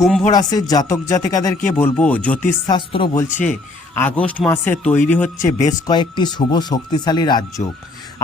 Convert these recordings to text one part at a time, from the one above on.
কুম্ভ রাশির জাতক জাতিকাদেরকে বলব, জ্যোতিষশাস্ত্র বলছে আগস্ট মাসে তৈরি হচ্ছে বেশ কয়েকটি শুভ শক্তিশালী রাজ্য।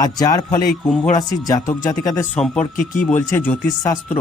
আর যার ফলে এই কুম্ভ রাশির জাতক জাতিকাদের সম্পর্কে কি বলছে জ্যোতিষশাস্ত্র?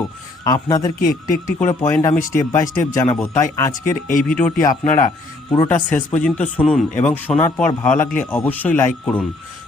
আপনাদেরকে একটি একটি করে পয়েন্ট আমি স্টেপ বাই স্টেপ জানাব। তাই আজকের এই ভিডিওটি আপনারা পুরোটা শেষ পর্যন্ত শুনুন এবং শোনার পর ভালো লাগলে অবশ্যই লাইক করুন।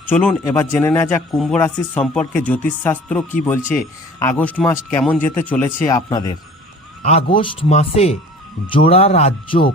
চলুন, এবার জেনে নেওয়া যাক কুম্ভ রাশির সম্পর্কে জ্যোতিষশাস্ত্র কি বলছে, আগস্ট মাস কেমন যেতে চলেছে আপনাদের। আগস্ট মাসে জোড়া রাজযোগ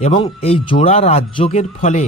এবং এই জোড়া রাজযোগের ফলে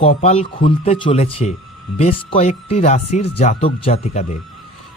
কপাল খুলতে চলেছে বেশ কয়েকটি রাশির জাতক জাতিকাদের।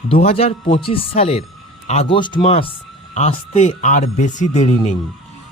দু হাজার পঁচিশ সালের আগস্ট মাস আসতে আর বেশি দেরি নেই,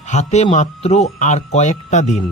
হাতে মাত্র আর কয়েকটা দিন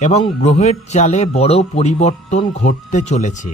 এবং গ্রহের চালে বড় পরিবর্তন ঘটতে চলেছে।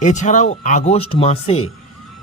এছাড়াও আগস্ট মাসে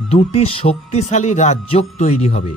দুটি শক্তিশালী রাজযোগ তৈরি হবে।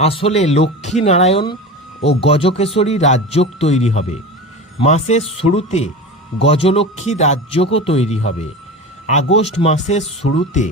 আসলে লক্ষ্মী নারায়ণ ও গজকেশরী রাজযোগ তৈরি হবে। মাসের শুরুতে গজলক্ষ্মী রাজযোগও তৈরি হবে। আগস্ট মাসের শুরুতে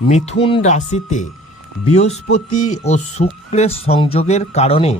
মিথুন রাশিতে বৃহস্পতি ও শুক্রের সংযোগের কারণে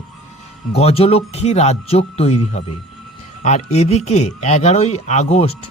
গজলক্ষ্মী রাজযোগ তৈরি হবে। আর এদিকে এগারোই আগস্ট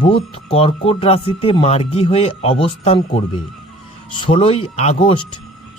বুধ কর্কট রাশিতে মার্গী হয়ে অবস্থান করবে। ষোলোই আগস্ট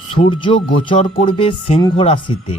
সূর্য গোচর করবে সিংহ রাশিতে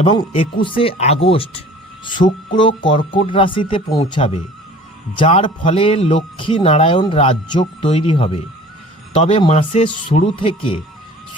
এবং একুশে আগস্ট শুক্র কর্কট রাশিতে পৌঁছাবে, যার ফলে লক্ষ্মী নারায়ণ রাজযোগ তৈরি হবে। তবে মাসের শুরু থেকে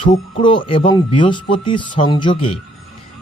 শুক্র এবং বৃহস্পতির সংযোগে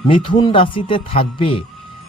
মিথুন রাশিতে থাকবে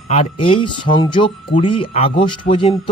আর এই সংযোগ কুড়ি আগস্ট পর্যন্ত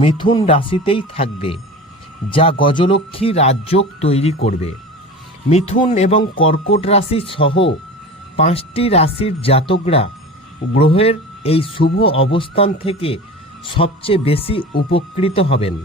মিথুন রাশিতেই থাকবে, যা গজলক্ষ্মী রাজযোগ তৈরি করবে। মিথুন এবং কর্কট রাশি সহ পাঁচটি রাশির জাতকরা গ্রহের এই শুভ অবস্থান থেকে সবচেয়ে বেশি উপকৃত হবেন।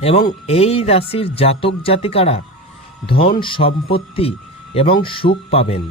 এবং এই রাশির জাতক জাতিকারা ধন সম্পত্তি এবং সুখ পাবেন।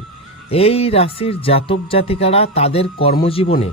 এই রাশির জাতক জাতিকারা তাদের কর্মজীবনে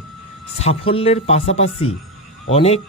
সাফল্যের পাশাপাশি অনেক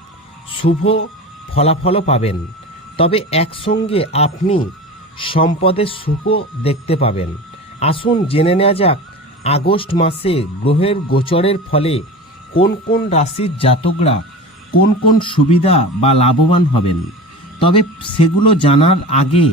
শুভ ফলাফলও পাবেন। তবে একসঙ্গে আপনি সম্পদের সুখও দেখতে পাবেন। আসুন জেনে নেওয়া যাক, আগস্ট মাসে গ্রহের গোচরের ফলে কোন কোন রাশির জাতকরা কোন কোন সুবিধা বা লাভবান হবেন। তবে সেগুলো জানার আগে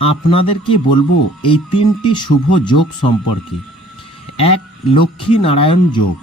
আপনাদেরকে বলব এই তিনটি শুভ যোগ সম্পর্কে। এক লক্ষ্মী নারায়ণ যোগ।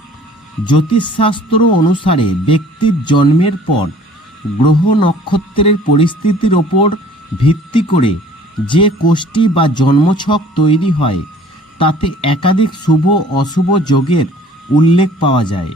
জ্যোতিষশাস্ত্র অনুসারে ব্যক্তির জন্মের পর গ্রহ নক্ষত্রের পরিস্থিতির ওপর ভিত্তি করে যে কোষ্ঠী বা জন্মছক তৈরি হয়, তাতে একাধিক শুভ অশুভ যোগের উল্লেখ পাওয়া যায়।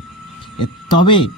তবে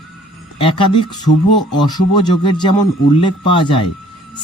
একাধিক শুভ অশুভ যোগের যেমন উল্লেখ পাওয়া যায়,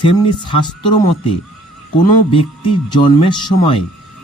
সেমনি শাস্ত্র মতে কোনো ব্যক্তির জন্মের সময়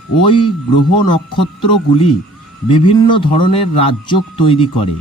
ওই গ্রহ নক্ষত্রগুলি বিভিন্ন ধরনের রাজযোগ তৈরি করে।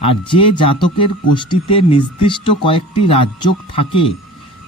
আর যে জাতকের কোষ্ঠীতে নির্দিষ্ট কয়েকটি রাজযোগ থাকে,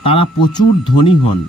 তারা প্রচুর ধনী হন।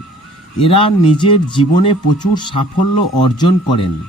এরা নিজের জীবনে প্রচুর সাফল্য অর্জন করেন।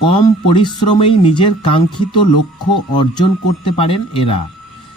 কম পরিশ্রমেই নিজের কাঙ্ক্ষিত লক্ষ্য অর্জন করতে পারেন এরা।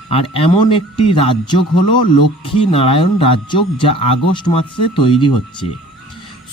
আর এমন একটি রাজযোগ হলো লক্ষ্মী নারায়ণ রাজযোগ যা আগস্ট মাসে তৈরি হচ্ছে।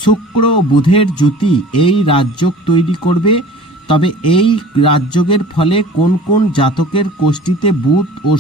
শুক্র বুধের জুতি এই রাজযোগ তৈরি করবে। তবে এই রাজযোগের ফলে কোন কোন জাতকের কোষ্ঠীতে বুধ ও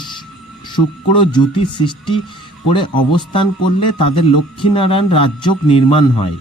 শুক্র জ্যোতি সৃষ্টি করে অবস্থান করলে তাদের লক্ষ্মীনারায়ণ রাজযোগ নির্মাণ হয়।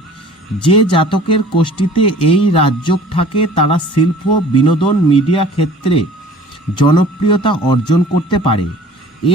যে জাতকের কোষ্ঠীতে এই রাজযোগ থাকে, তারা শিল্প, বিনোদন, মিডিয়া ক্ষেত্রে জনপ্রিয়তা অর্জন করতে পারে।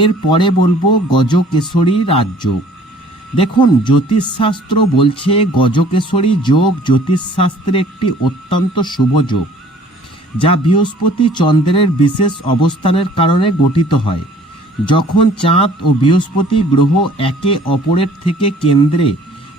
এরপরে বলব গজকেশরী রাজযোগ। দেখুন, জ্যোতিষশাস্ত্র বলছে গজকেশরী যোগ জ্যোতিষশাস্ত্রে একটি অত্যন্ত শুভ যোগ, যা বৃহস্পতি চন্দ্রের বিশেষ অবস্থানের কারণে গঠিত হয়। যখন চাঁদ ও বৃহস্পতি গ্রহ একে অপরের থেকে কেন্দ্রে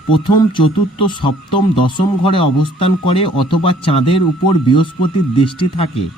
প্রথম, চতুর্থ, সপ্তম, দশম ঘরে অবস্থান করে অথবা চাঁদের উপর বৃহস্পতির দৃষ্টি থাকে,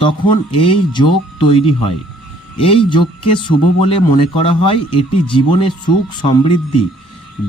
তখন এই যোগ তৈরি হয়। এই যোগকে শুভ বলে মনে করা হয়। এটি জীবনে সুখ, সমৃদ্ধি,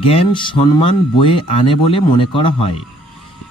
জ্ঞান, সম্মান বয়ে আনে বলে মনে করা হয়।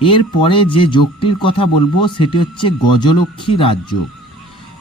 এরপরে যে যোগটির কথা বলব, সেটি হচ্ছে গজলক্ষ্মী রাজযোগ।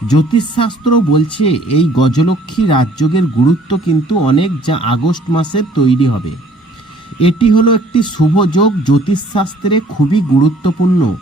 জ্যোতিষশাস্ত্র বলছে, এই গজলক্ষ্মী রাজযোগের গুরুত্ব কিন্তু অনেক যা আগস্ট মাসে তৈরি হবে। এটি হলো একটি শুভ যোগ, জ্যোতিষশাস্ত্রে খুবই গুরুত্বপূর্ণ।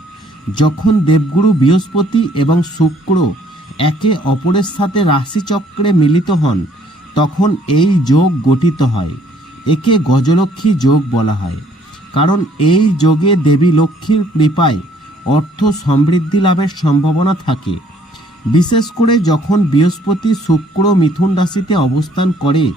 যখন দেবগুরু বৃহস্পতি এবং শুক্র একে অপরের সাথে রাশিচক্রে মিলিত হন, তখন এই যোগ গঠিত হয়। একে গজলক্ষ্মী যোগ বলা হয়। কারণ এই যোগে দেবী লক্ষ্মীর কৃপায় অর্থ সমৃদ্ধি লাভের সম্ভাবনা থাকে। বিশেষ করে যখন বৃহস্পতি শুক্র মিথুন রাশিতে অবস্থান করে,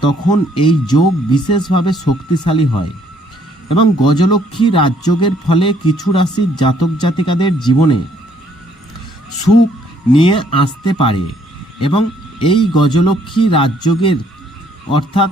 তখন এই যোগ বিশেষভাবে শক্তিশালী হয় এবং গজলক্ষ্মী রাজযোগের ফলে কিছু রাশির জাতক জাতিকাদের জীবনে সুখ নিয়ে আসতে পারে এবং এই গজলক্ষ্মী রাজযোগের অর্থাৎ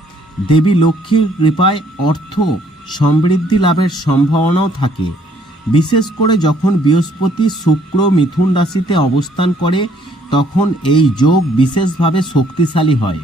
দেবী লক্ষ্মীর কৃপায় অর্থ সমৃদ্ধি লাভের সম্ভাবনাও থাকে। বিশেষ করে যখন বৃহস্পতি শুক্র মিথুন রাশিতে অবস্থান করে, তখন এই যোগ বিশেষভাবে শক্তিশালী হয়।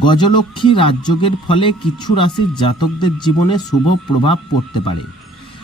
গজলক্ষ্মী রাজযোগের ফলে কিছু রাশির জাতকদের জীবনে শুভ প্রভাব পড়তে পারে।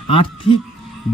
আর্থিক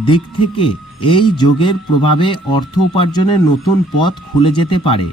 দিক থেকে এই যোগের প্রভাবে অর্থ উপার্জনের নতুন পথ খুলে যেতে পারে।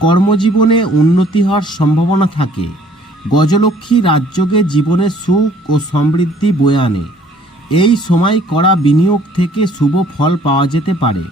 কর্মজীবনে উন্নতি হওয়ার সম্ভাবনা থাকে। গজলক্ষ্মী রাজযোগে জীবনে সুখ ও সমৃদ্ধি বয়ে আনে। এই সময় করা বিনিয়োগ থেকে শুভ ফল পাওয়া যেতে পারে।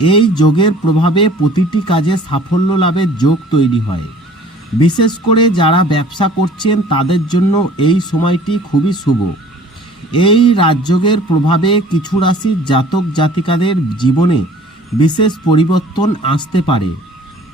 এই যোগের প্রভাবে প্রতিটি কাজে সাফল্য লাভের যোগ তৈরি হয়। বিশেষ করে যারা ব্যবসা করছেন, তাদের জন্য এই সময়টি খুবই শুভ। এই রাজযোগের প্রভাবে কিছু রাশির জাতক জাতিকাদের জীবনে বিশেষ পরিবর্তন আসতে পারে।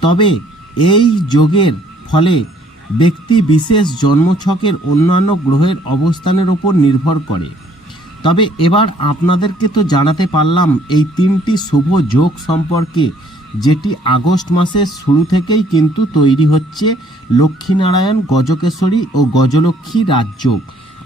তবে এই যোগের ফলে ব্যক্তি বিশেষ জন্মছকের অন্যান্য গ্রহের অবস্থানের ওপর নির্ভর করে। তবে এবার আপনাদেরকে তো জানাতে পারলাম, এই তিনটি শুভ যোগ সম্পর্কে, যেটি আগস্ট মাসের শুরু থেকেই কিন্তু তৈরি হচ্ছে লক্ষ্মীনারায়ণ গজকেশ্বরী ও গজলক্ষ্মী রাজযোগ।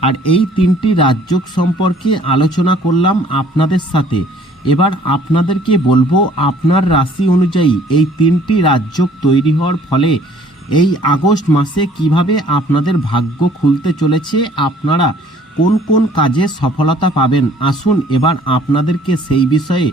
আর এই তিনটি রাজযোগ সম্পর্কে আলোচনা করলাম আপনাদের সাথে। এবার আপনাদেরকে বলব, আপনার রাশি অনুযায়ী এই তিনটি রাজযোগ তৈরি হওয়ার ফলে এই আগস্ট মাসে কীভাবে আপনাদের ভাগ্য খুলতে চলেছে, আপনারা কোন কোন কাজে সফলতা পাবেন? আসুন এবার আপনাদেরকে সেই বিষয়ে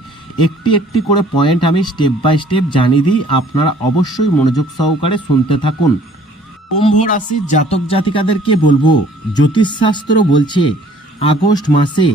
একটি একটি করে পয়েন্ট আমি স্টেপ বাই স্টেপ জানিয়ে দিই। আপনারা অবশ্যই মনোযোগ সহকারে শুনতে থাকুন। কুম্ভ রাশির জাতক জাতিকাদেরকে বলব জ্যোতিষশাস্ত্র বলছে, আগস্ট মাসে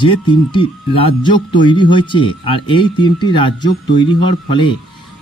যে তিনটি রাজযোগ তৈরি হয়েছে আর এই তিনটি রাজযোগ তৈরি হওয়ার ফলে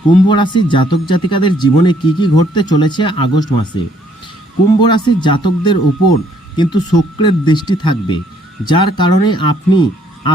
কুম্ভ রাশির জাতক জাতিকাদের জীবনে কি কি ঘটতে চলেছে আগস্ট মাসে? কুম্ভ রাশির জাতকদের উপর কিন্তু শুক্রের দৃষ্টি থাকবে, যার কারণে আপনি,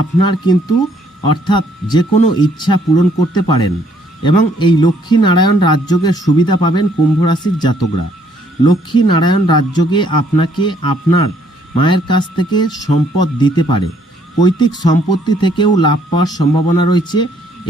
আপনার কিন্তু, অর্থাৎ যে কোনো ইচ্ছা পূরণ করতে পারেন এবং এই লক্ষ্মী নারায়ণ রাজযোগের সুবিধা পাবেন কুম্ভ রাশির জাতকরা। লক্ষ্মী নারায়ণ রাজযোগে আপনাকে আপনার মায়ের কাছ থেকে সম্পদ দিতে পারে। পৈতৃক সম্পত্তি থেকেও লাভ পাওয়ার সম্ভাবনা রয়েছে।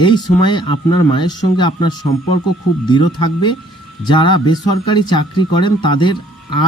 এই সময়ে আপনার মায়ের সঙ্গে আপনার সম্পর্ক খুব দৃঢ় থাকবে। যারা বেসরকারি চাকরি করেন তাদের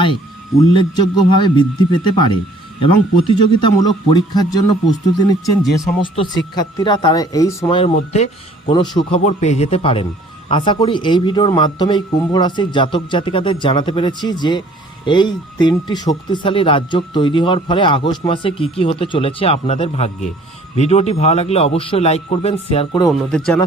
আয় উল্লেখযোগ্যভাবে বৃদ্ধি পেতে পারে এবং প্রতিযোগিতামূলক পরীক্ষার জন্য প্রস্তুতি নিচ্ছেন যে সমস্ত শিক্ষার্থীরা তারা এই সময়ের মধ্যে কোনো সুখবর পেয়ে যেতে পারেন। আশা করি এই ভিডিওর মাধ্যমে এই কুম্ভ রাশির জাতক জাতিকাদের জানাতে পেরেছি যে এই তিনটি শক্তিশালী রাজ্য তৈরি হওয়ার ফলে আগস্ট মাসে কি কি হতে চলেছে আপনাদের ভাগ্যে। ভিডিওটি ভালো লাগলে অবশ্যই লাইক করবেন, শেয়ার করে অন্যদের জানার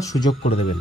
সুযোগ করে দেবেন।